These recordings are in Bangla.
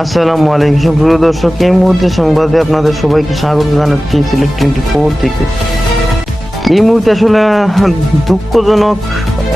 আসসালামু আলাইকুম। সুপ্রিয় দর্শক, এই মুহূর্তে সংবাদে আপনাদের সবাইকে স্বাগত জানাচ্ছি সিলেক্ট টোয়েন্টি ফোর থেকে। এই মুহূর্তে আসলে দুঃখজনক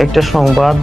একটা সংবাদ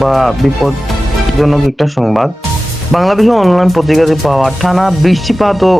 বা বিপদজনক একটা সংবাদ। বাংলাদেশে অনলাইন পত্রিকাতে পাওয়া, টানা বৃষ্টিপাত ও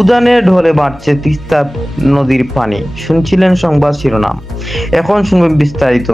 উদানের ঢলে বাড়ছে তিস্তা নদীর পানি। শুনছিলেন সংবাদ শিরোনাম। এখন শুনবেন বিস্তারিত।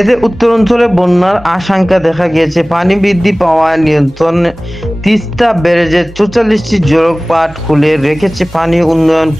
এতে উত্তরাঞ্চলে বন্যার আশঙ্কা দেখা গিয়েছে। পানি বৃদ্ধি পাওয়া নিয়ন্ত্রণে তিস্তা ব্যারেজে চৌচল্লিশটি জলপাট খুলে রেখেছে পানি উন্নয়ন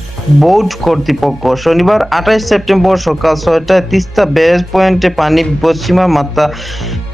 বোর্ড কর্তৃপক্ষ। শনিবার আঠাশ সেপ্টেম্বর সকাল ছয়টায় তিস্তা ব্যারেজ পয়েন্টে পানি পশ্চিমা মাত্রা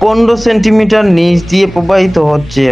পনেরো সেন্টিমিটার নিচ দিয়ে প্রবাহিত হচ্ছে।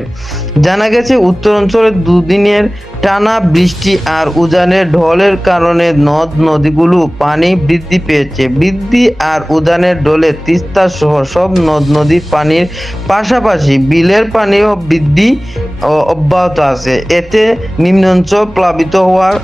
জানা গেছে উত্তর অঞ্চলের দুদিনের টানা বৃষ্টি আর উজানের ঢলের কারণে নদ নদীগুলো পানি বৃদ্ধি পেয়েছে। বৃদ্ধি আর উজানের ঢলে তিস্তা সহ সব নদ নদীর পানির পাশাপাশি বিলের পানিও বৃদ্ধি অব্যাহত আছে। এতে নিম্নাঞ্চল প্লাবিত হওয়ার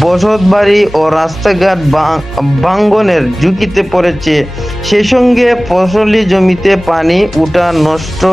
বসতবাড়ি ও রাস্তাঘাট ভাঙ- ভাঙ্গনের ঝুঁকিতে পড়েছে। সেই সঙ্গে ফসলি জমিতে পানি উঠা নষ্ট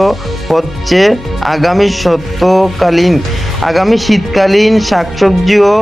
হচ্ছে। আগামী শতকালীন আগামী শীতকালীন শাকসবজি ও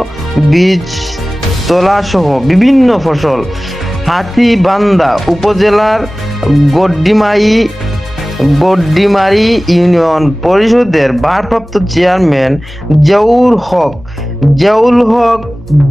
বীজ তোলা সহ বিভিন্ন ফসল। হাতিবান্ধা উপজেলার গড্ডিমাই গড্ডিমারি ইউনিয়ন পরিষদের ভারপ্রাপ্ত চেয়ারম্যান জিয়াউর হক। জিয়াউল হক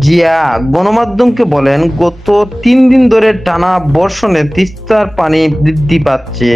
জিয়া গণমাধ্যমকে বলেন, গত তিন দিন ধরে টানা বর্ষণে তিস্তার পানি বৃদ্ধি পাচ্ছে।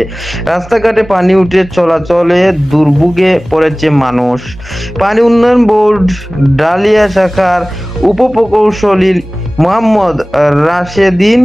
রাস্তাঘাটে পানি উঠে চলাচলে দুর্ভোগে পড়েছে মানুষ। পানি উন্নয়ন বোর্ড, ডালিয়া শাখার উপপ্রকৌশলী মোহাম্মদ রাশেদিন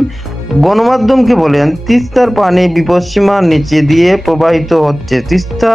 গণমাধ্যমকে বলেন, তিস্তার পানি বিপদসীমার নিচে দিয়ে প্রবাহিত হচ্ছে। তিস্তা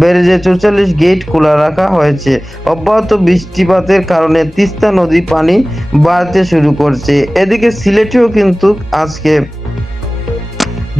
ব্যারেজে চৌচল্লিশ গেট খোলা রাখা হয়েছে। অব্যাহত বৃষ্টিপাতের কারণে তিস্তা নদী পানি বাড়তে শুরু করছে। এদিকে সিলেটেও কিন্তু আজকে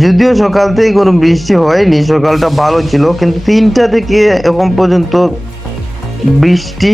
যদিও সকাল থেকে কোনো বৃষ্টি হয়নি, সকালটা ভালো ছিল, কিন্তু তিনটা থেকে এখন পর্যন্ত বৃষ্টি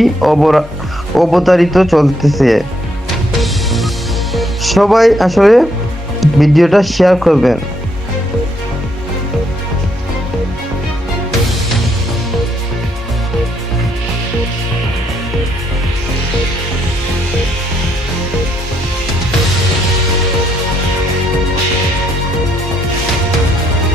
অবতারিত চলতেছে। সবাই আসলে ভিডিওটা শেয়ার করবেন।